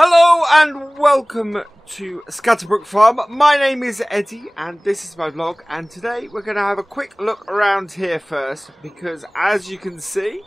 Hello and welcome to Scatterbrook Farm. My name is Eddie and this is my vlog and today we're going to have a quick look around here first because as you can see,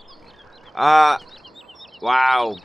uh, wow.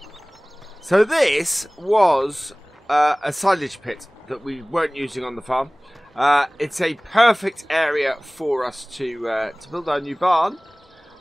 So this was uh, a silage pit that we weren't using on the farm. Uh, it's a perfect area for us to uh, to build our new barn.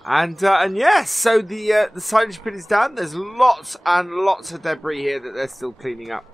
And uh, and yes, so the uh, the silage pit is down. There's lots and lots of debris here that they're still cleaning up.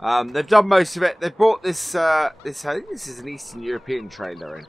Um, they've done most of it. They brought this uh, this. I think this is an Eastern European trailer in.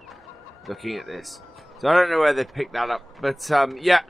Looking at this, so I don't know where they picked that up, but um, yeah,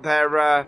they're uh,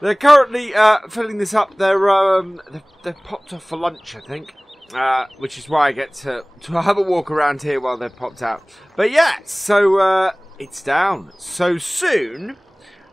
they're currently uh, filling this up. They're um, they've, they've popped off for lunch, I think. Uh, which is why I get to, to have a walk around here while they're popped out. But yeah, so uh, it's down. So soon,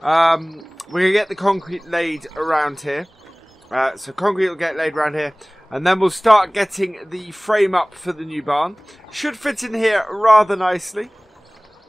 um, we're going to get the concrete laid around here. Uh, so concrete will get laid around here. And then we'll start getting the frame up for the new barn. Should fit in here rather nicely.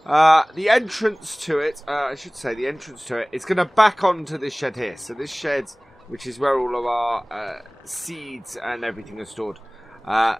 Uh, the entrance to it, uh, I should say the entrance to it, it, is going to back onto this shed here. So this shed, which is where all of our uh, seeds and everything are stored, uh,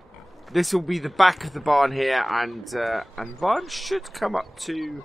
this will be the back of the barn here, and uh, and barn should come up to.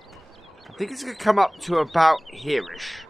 I think it's going to come up to about hereish,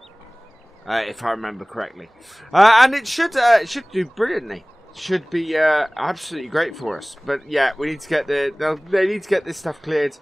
uh, if I remember correctly, uh, and it should uh, it should do brilliantly. Should be uh, absolutely great for us. But yeah, we need to get the they need to get this stuff cleared.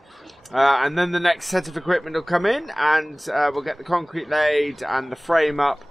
Uh, and then the next set of equipment will come in, and we'll get the concrete laid and the frame up,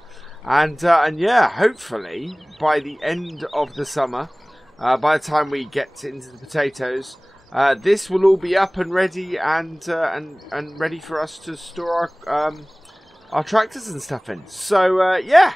and and yeah, hopefully by the end of the summer, uh, by the time we get into the potatoes, uh, this will all be up and ready and uh, and and ready for us to store our um, our tractors and stuff in. So uh, yeah,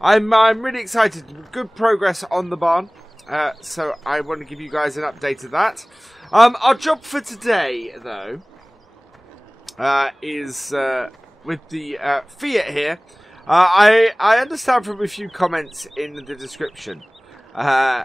I'm I'm really excited. Good progress on the barn. Uh, so I want to give you guys an update of that. Um, our job for today, though, uh, is with the Fiat here. I I understand from a few comments in the description uh,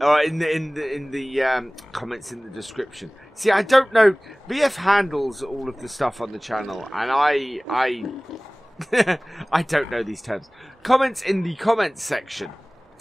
or in the in the in the um, comments in the description. See, I don't know. BF handles all of the stuff on the channel, and I I I don't know these terms. Comments in the comments section,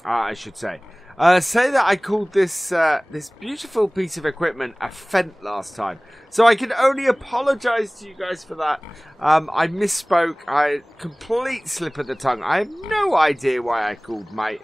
uh, I should say. Uh, say that I called this uh, this beautiful piece of equipment a Fendt last time, so I can only apologise to you guys for that. Um, I misspoke. I complete slip of the tongue. I have no idea why I called my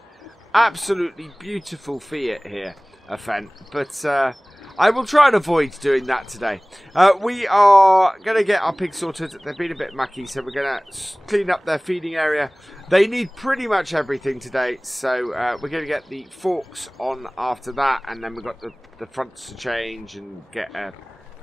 absolutely beautiful Fiat here, a Fendt, but uh, I will try and avoid doing that today. Uh, we are going to get our pigs sorted. They've been a bit mucky, so we're going to clean up their feeding area. They need pretty much everything today, so uh, we're going to get the forks on after that, and then we've got the, the fronts to change and get a,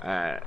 uh,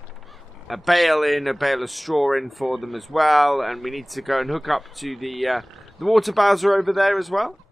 a bale in, a bale of straw in for them as well, and we need to go and hook up to the, uh, the water bowser over there as well.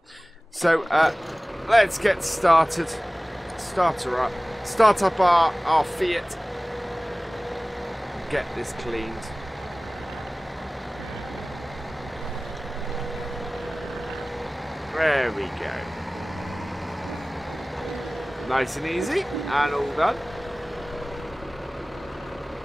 So, uh, let's get started. Starter up. Start up our, our Fiat. Get this cleaned. There we go. Nice and easy, and all done.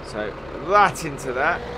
So, that into that.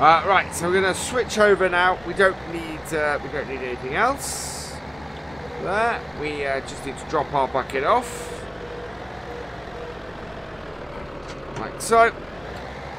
Uh, right, so we're going to switch over now. We don't need uh, we don't need anything else. There, we uh, just need to drop our bucket off. Like so.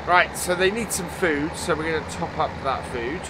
Right, so they need some food, so we're going to top up that food.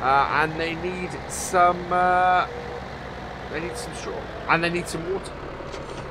Uh, and they need some uh, they need some straw and they need some water.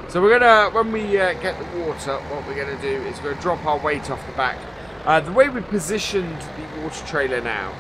So we're gonna when we uh, get the water, what we're gonna do is we're gonna drop our weight off the back uh, the way we positioned the water trailer now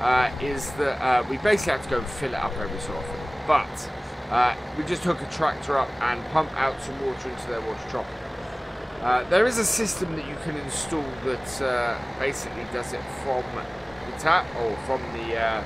uh, is that uh, we basically have to go and fill it up every so often. But uh, we just hook a tractor up and pump out some water into their water trough. Uh, there is a system that you can install that uh, basically does it from the tap or from the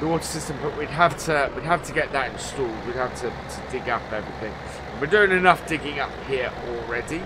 the water system, but we'd have to we'd have to get that installed. We'd have to, to dig up everything. We're doing enough digging up here already.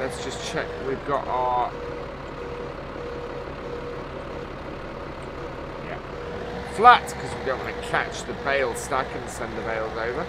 Let's just check we've got our... Yeah. Flat, because we don't want to catch the bale stack and send the bales over.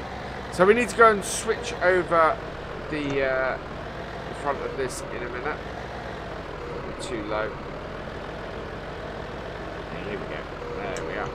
So we need to go and switch over the, uh, the front of this in a minute. Too low. here we go. There we are.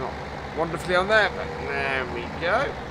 Not wonderfully on there, but there we go.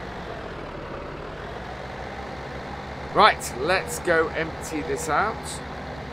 Right, let's go empty this out.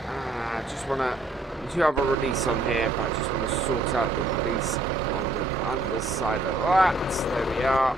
I uh, just want to... We do have a release on here, but I just want to sort out the release on the underside of that. There we are.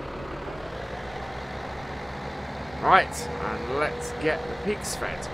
Right, and let's get the pigs fed.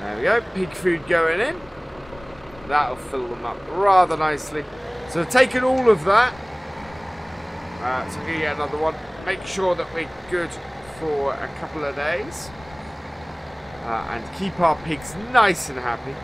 There we go, pig food going in. That'll fill them up rather nicely. So taken all of that. Uh, so to get another one. Make sure that we're good for a couple of days. Uh, and keep our pigs nice and happy.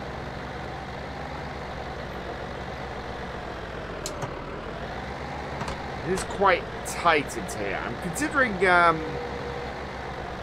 It is quite tight in here. I'm considering um,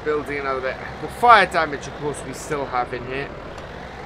building another bit. The fire damage, of course, we still have in here.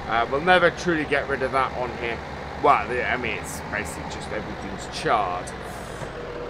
Uh, we'll never truly get rid of that on here. Well, I mean, it's basically just everything's charred.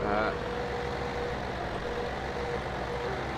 Uh,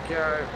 go.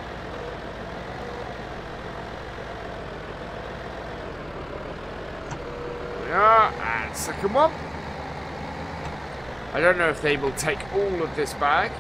Are, and second one. I don't know if they will take all of this bag.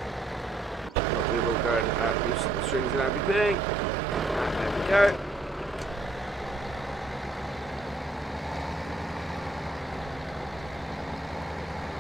We will go and uh, loosen the strings and everything. And there we go.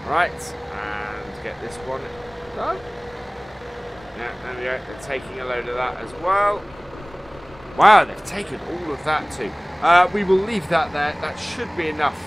Right, and get this one done. Go. They're taking a load of that as well. Wow, they've taken all of that too. Uh, we will leave that there. That should be enough.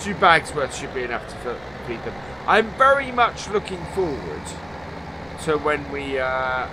Two bags worth should be enough to feed them. I'm very much looking forward to when we uh,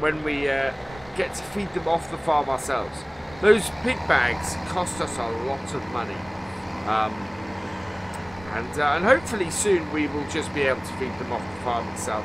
when we uh, get to feed them off the farm ourselves. Those pig bags cost us a lot of money. Um, and, uh, and hopefully soon we will just be able to feed them off the farm itself.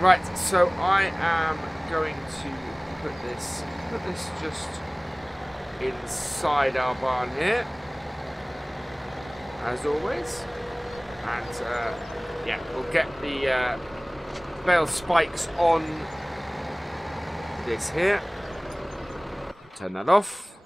Right, so I am going to put this put this just inside our barn here, as always. And uh, yeah, we'll get the uh, bale spikes on this here. Turn that off.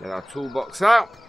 Get our toolbox out.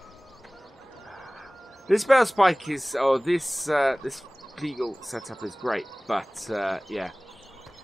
This bale spike is, oh, this uh, this legal setup is great, but uh, yeah,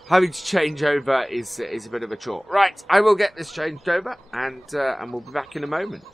having to change over is is a bit of a chore. Right, I will get this changed over, and uh, and we'll be back in a moment.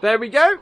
There we go.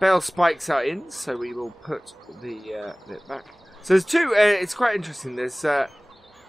Bale spikes are in, so we will put the uh, back. So there's two. Uh, it's quite interesting. There's uh,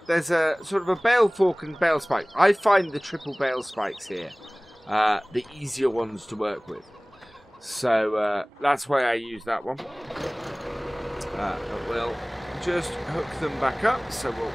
there's a sort of a bale fork and bale spike. I find the triple bale spikes here uh, the easier ones to work with. So uh, that's why I use that one. Uh, we'll just hook them back up. So we'll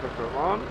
put them on.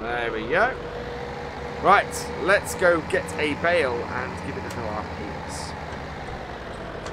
There we go. Right, let's go get a bale and give it to our pigs.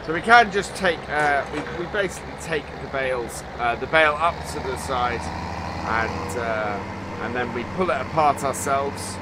So we can just take, uh, we, we basically take the bales, uh, the bale up to the side and, uh, and then we pull it apart ourselves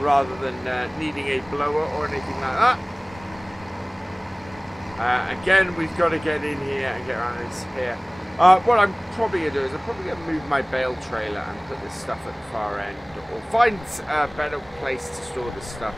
rather than uh, needing a blower or anything like that. Uh, again, we've got to get in here and get around this here. Uh, what I'm probably going to do is I'm probably going to move my bale trailer and put this stuff at the far end or find a better place to store this stuff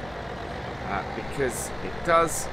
uh, because it does,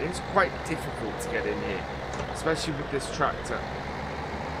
it is quite difficult to get in here, especially with this tractor.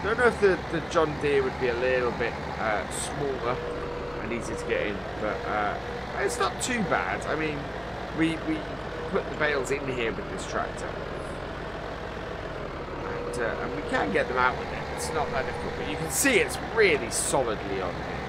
Don't know if the, the John Deere would be a little bit uh, smaller and easier to get in, but uh, it's not too bad. I mean, we, we put the bales in here with this tractor. And, uh, and we can get them out with it. It's not that difficult. But you can see it's really solidly on here.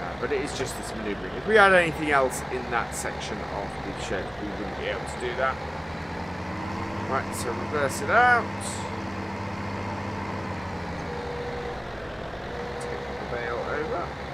Uh, but it is just this manoeuvring. If we had anything else in that section of the shed, we wouldn't be able to do that. Right, so reverse it out. Take the bale over.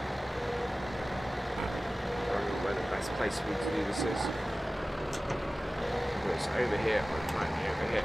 Place for me to do this is. Whether it's over here over here.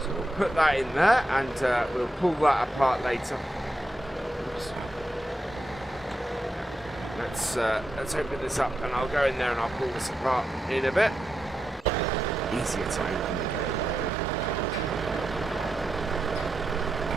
So we'll put that in there and uh, we'll pull that apart later. Let's uh, let's open this up, and I'll go in there and I'll pull this apart in a bit. Easier open.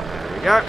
There we go.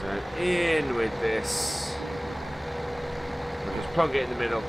So in with this. I'll just plug it in the middle.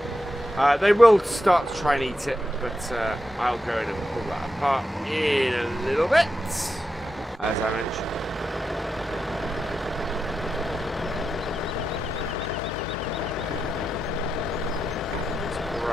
Uh, they will start to try and eat it, but uh, I'll go in and pull that apart in a little bit, as I mentioned.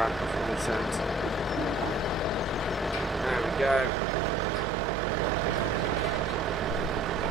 Let's this end. There we go.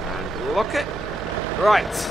And lock it. Right.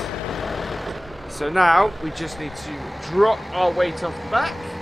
So now we just need to drop our weight off the back.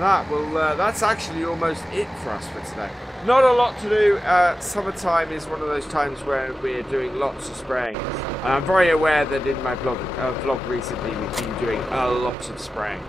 That. Well uh, that's actually almost it for us for today. Not a lot to do. Uh, summertime is one of those times where we're doing lots of spraying. And I'm very aware that in my blog, uh, vlog recently we've been doing a lot of spraying.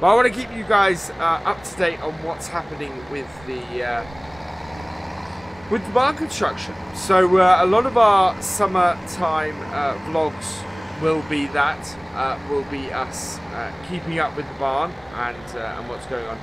But I want to keep you guys uh, up to date on what's happening with the uh, with the barn construction so uh, a lot of our summertime vlogs will be that uh, will be us uh, keeping up with the barn and uh, and what's going on.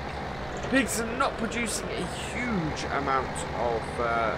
Pigs are not producing a huge amount of uh,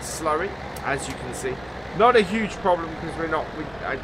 slurry, as you can see. Not a huge problem because we're not. We, I,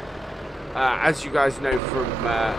uh, as you guys know from, uh,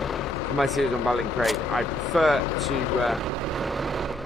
from my series on Balling Crate, I prefer to.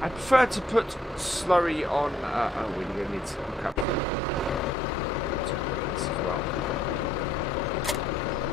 I prefer to put slurry on. oh, we're going to need to hook up.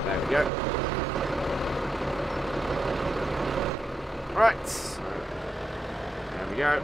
There we go. Right. So, there we go.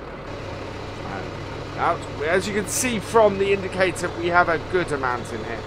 And out. As you can see from the indicator, we have a good amount in here.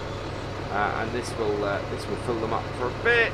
Uh, and this will uh, this will fill them up for a bit.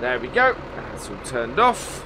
There we go. That's all turned off.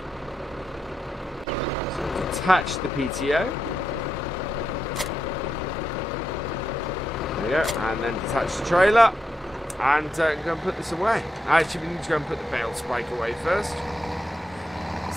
So detach the PTO. There we go. And then detach the trailer and uh, go and put this away. Actually, we need to go and put the bale spike away first.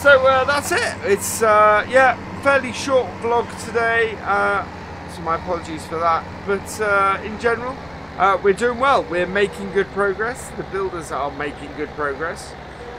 So uh, that's it. It's, uh, yeah, fairly short vlog today, uh, so my apologies for that. But uh, in general, uh, we're doing well. We're making good progress. The builders are making good progress.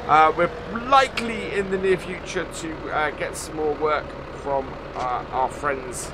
we're likely in the near future to get some more work from our friends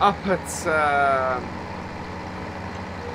up at um,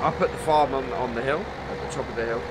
up at the farm on, on the hill, at the top of the hill.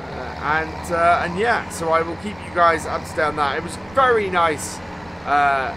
Uh, and uh, and yeah, so I will keep you guys up to date on that. It was very nice uh,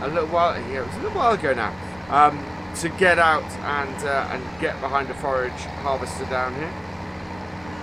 a little while. Yeah, it was a little while ago now um, to get out and uh, and get behind a forage harvester down here.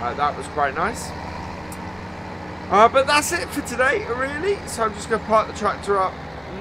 Uh, that was quite nice. Uh, but that's it for today, really. So I'm just going to park the tractor up.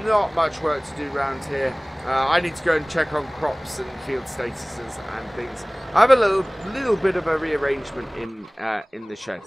Not much work to do around here. Uh, I need to go and check on crops and field statuses and things. I have a little little bit of a rearrangement in uh, in the shed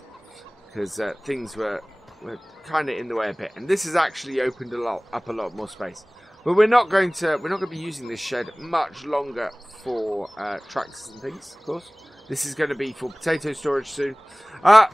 because uh, things were were kind of in the way a bit, and this has actually opened a lot up a lot more space. But we're not going to we're not going to be using this shed much longer for uh, tractors and things. Of course, this is going to be for potato storage soon. Uh,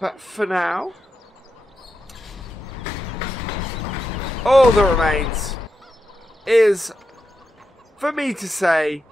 but for now, all that remains is for me to say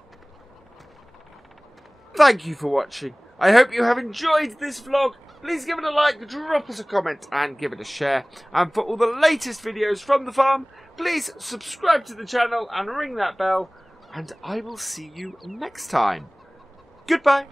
thank you for watching. I hope you have enjoyed this vlog. Please give it a like, drop us a comment and give it a share. And for all the latest videos from the farm, please subscribe to the channel and ring that bell. And I will see you next time. Goodbye.